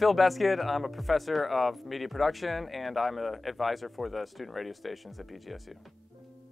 Phil Beskid. I'm a professor of media production and I'm an advisor for the student radio stations at BGSU.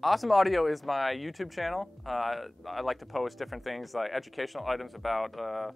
Awesome Audio is my YouTube channel. Uh, I like to post different things like educational items about uh,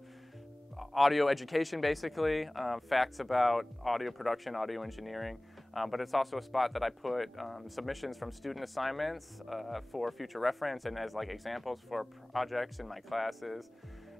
audio education basically, um, facts about audio production, audio engineering, um, but it's also a spot that I put um, submissions from student assignments uh, for future reference and as like examples for projects in my classes.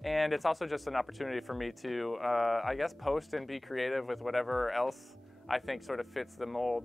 And it's also just an opportunity for me to, uh, I guess, post and be creative with whatever else I think sort of fits the mold.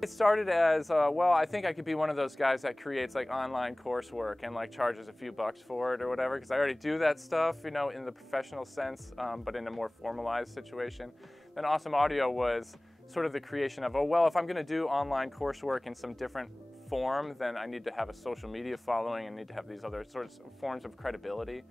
It started as, uh, well, I think I could be one of those guys that creates like online coursework and like charges a few bucks for it or whatever, because I already do that stuff, you know, in the professional sense, um, but in a more formalized situation. Then Awesome Audio was sort of the creation of, oh, well, if I'm going to do online coursework in some different form, then I need to have a social media following and need to have these other sorts of forms of credibility.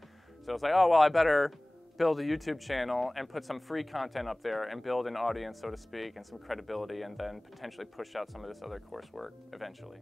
So it's like, oh, well, I better build a YouTube channel and put some free content up there and build an audience, so to speak, and some credibility, and then potentially push out some of this other coursework eventually.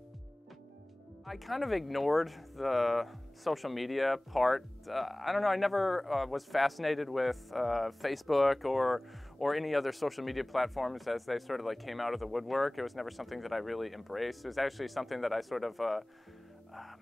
I kind of ignored the social media part. Uh, I don't know, I never uh, was fascinated with uh, Facebook or or any other social media platforms as they sort of like came out of the woodwork. It was never something that I really embraced. It was actually something that I sort of, uh, uh,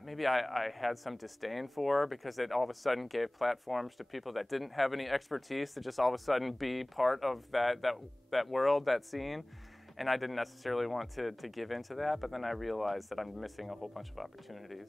maybe I, I, had some disdain for because it all of a sudden gave platforms to people that didn't have any expertise to just all of a sudden be part of that, that, that world, that scene. And I didn't necessarily want to, to give into that, but then I realized that I'm missing a whole bunch of opportunities.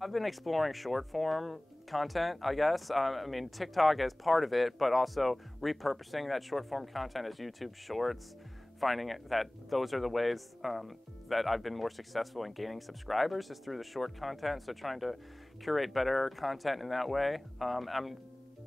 I've been exploring short form content, I guess. Um, I mean, TikTok as part of it, but also repurposing that short form content as YouTube Shorts, finding that those are the ways um, that I've been more successful in gaining subscribers is through the short content. So trying to curate better content in that way. Um, I'm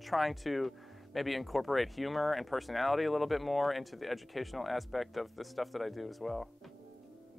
trying to maybe incorporate humor and personality a little bit more into the educational aspect of the stuff that I do as well.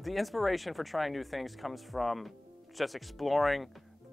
The inspiration for trying new things comes from just exploring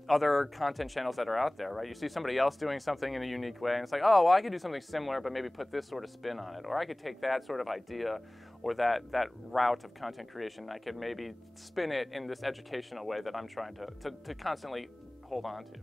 other content channels that are out there, right? You see somebody else doing something in a unique way, and it's like, oh, well, I could do something similar, but maybe put this sort of spin on it. Or I could take that sort of idea or that, that route of content creation, and I could maybe spin it in this educational way that I'm trying to, to, to constantly hold on to.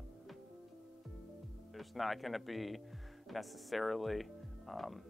There's not going to be necessarily um,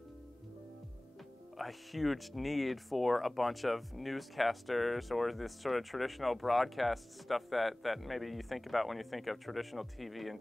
a huge need for a bunch of newscasters or this sort of traditional broadcast stuff that, that maybe you think about when you think of traditional TV and,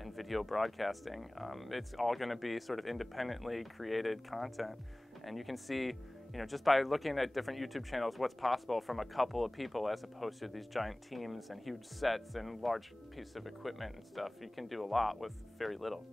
and video broadcasting. Um, it's all going to be sort of independently created content. And you can see, you know, just by looking at different YouTube channels, what's possible from a couple of people as opposed to these giant teams and huge sets and large pieces of equipment and stuff. You can do a lot with very little.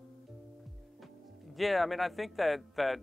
Yeah, I mean, I think that, that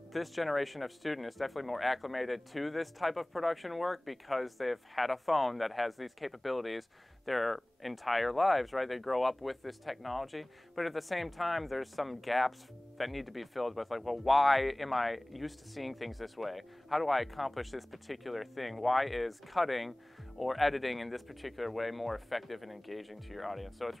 this generation of student is definitely more acclimated to this type of production work because they've had a phone that has these capabilities their entire lives, right? They grow up with this technology, but at the same time, there's some gaps that need to be filled with like, well, why am I used to seeing things this way? How do I accomplish this particular thing? Why is cutting or editing in this particular way more effective and engaging to your audience? So it's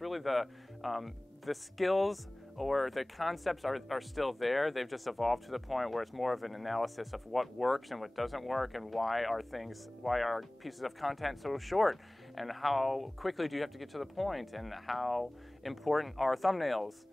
really the, um, the skills or the concepts are, are still there. They've just evolved to the point where it's more of an analysis of what works and what doesn't work and why are things, why are pieces of content so short and how quickly do you have to get to the point and how important are thumbnails.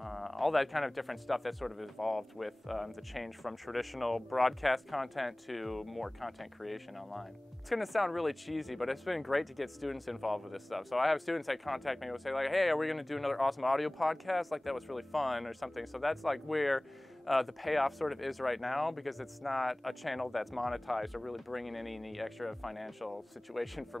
Uh, all that kind of different stuff that sort of evolved with um, the change from traditional broadcast content to more content creation online. It's to sound really cheesy, but it's been great to get students involved with this stuff. So I have students that contact me and say like, hey, are we going to do another awesome audio podcast? Like that was really fun or something. So that's like where uh, the payoff sort of is right now because it's not a channel that's monetized or really bringing in any extra financial situation for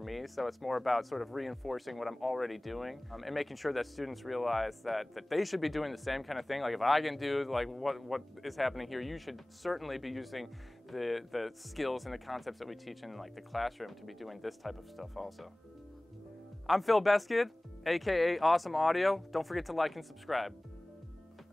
me. So it's more about sort of reinforcing what I'm already doing um, and making sure that students realize that, that they should be doing the same kind of thing. Like if I can do like what, what is happening here, you should certainly be using the, the skills and the concepts that we teach in like the classroom to be doing this type of stuff also. I'm Phil Beskid, AKA Awesome Audio. Don't forget to like and subscribe.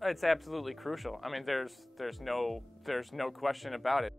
It's absolutely crucial. I mean, there's, there's, no, there's no question about it.